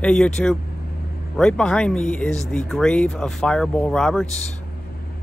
Hey YouTube, right behind me is the grave of Fireball Roberts,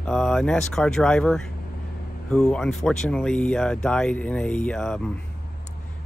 a NASCAR driver who unfortunately uh, died in a um,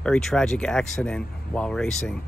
very tragic accident while racing.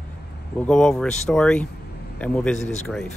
We'll go over his story and we'll visit his grave.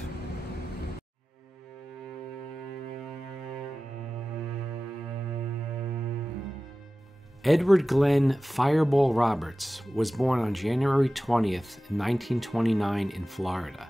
Edward Glenn Fireball Roberts was born on January 20th, 1929 in Florida.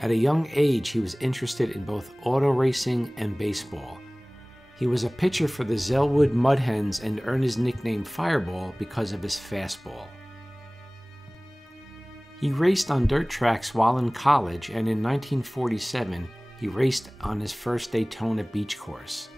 At a young age, he was interested in both auto racing and baseball. He was a pitcher for the Zellwood Mudhens and earned his nickname Fireball because of his fastball. He raced on dirt tracks while in college, and in 1947, he raced on his first Daytona Beach course.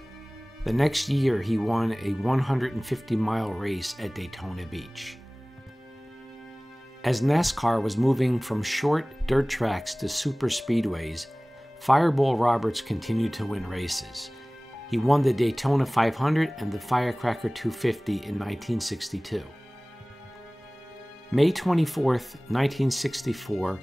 The next year, he won a 150 mile race at Daytona Beach. As NASCAR was moving from short dirt tracks to super speedways, Fireball Roberts continued to win races. He won the Daytona 500 and the Firecracker 250 in 1962. May 24, 1964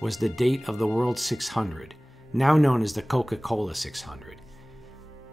was the date of the World 600, now known as the Coca Cola 600.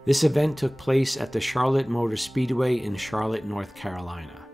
This event took place at the Charlotte Motor Speedway in Charlotte, North Carolina.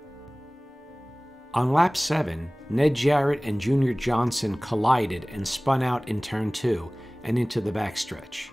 On lap 7, Ned Jarrett and Junior Johnson collided and spun out in turn 2 and into the backstretch.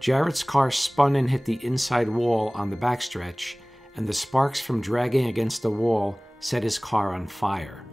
Jarrett's car spun and hit the inside wall on the backstretch, and the sparks from dragging against the wall set his car on fire.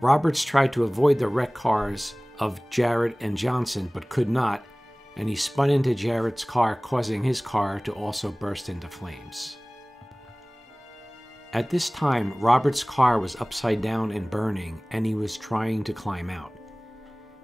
Roberts tried to avoid the wrecked cars of Jarrett and Johnson but could not and he spun into Jarrett's car, causing his car to also burst into flames. At this time, Robert's car was upside down and burning, and he was trying to climb out.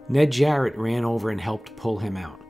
Ned Jarrett ran over and helped pull him out.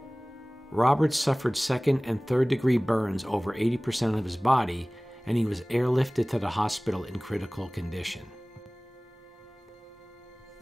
Roberts suffered second and third degree burns over 80% of his body, and he was airlifted to the hospital in critical condition.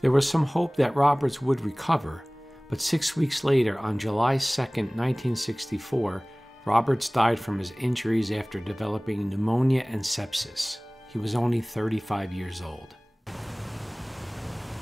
There was some hope that Roberts would recover, but six weeks later, on July 2, 1964, Roberts died from his injuries after developing pneumonia and sepsis. He was only 35 years old.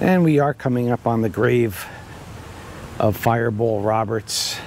And we are coming up on the grave of Fireball Roberts.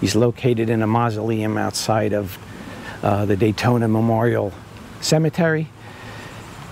He's located in a mausoleum outside of uh, the Daytona Memorial Cemetery.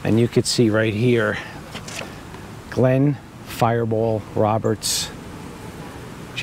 And you can see right here Glenn Fireball Roberts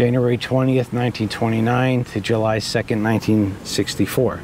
January 20th, 1929 to July 2nd, 1964.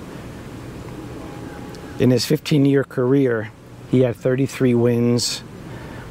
In his 15 year career, he had 33 wins,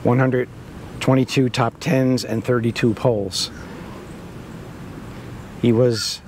122 top 10s, and 32 poles. He was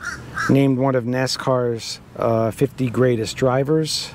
named one of NASCAR's uh, 50 greatest drivers.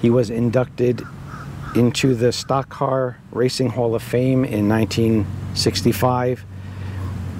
He was inducted into the Stock Car Racing Hall of Fame in 1965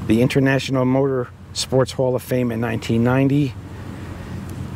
the International Motor Sports Hall of Fame in 1990,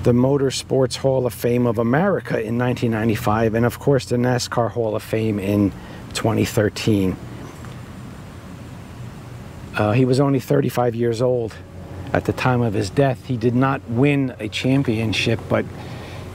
the Motor Sports Hall of Fame of America in 1995, and of course the NASCAR Hall of Fame in 2013. Uh, he was only 35 years old at the time of his death. He did not win a championship, but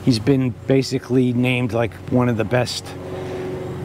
he's been basically named like one of the best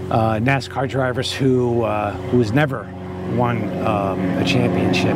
uh, NASCAR drivers who uh, who's never won um, a championship.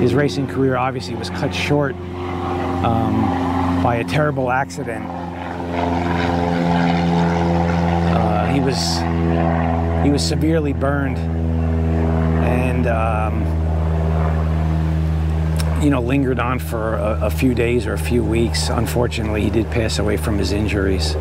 His racing career obviously was cut short um, by a terrible accident. Uh, he was he was severely burned and um, you know lingered on for a, a few days or a few weeks. Unfortunately, he did pass away from his injuries.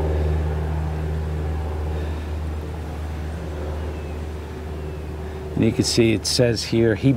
And you can see it says here, he,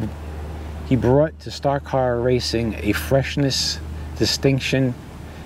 he brought to Stock Car Racing a freshness, distinction,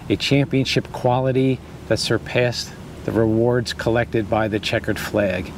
a championship quality that surpassed the rewards collected by the checkered flag.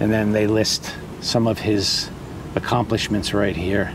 And then they list some of his accomplishments right here.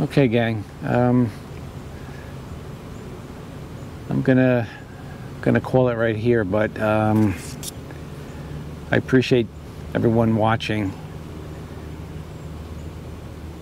Okay, gang. Um, I'm gonna gonna call it right here, but um, I appreciate everyone watching.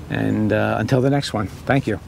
And uh, until the next one, thank you.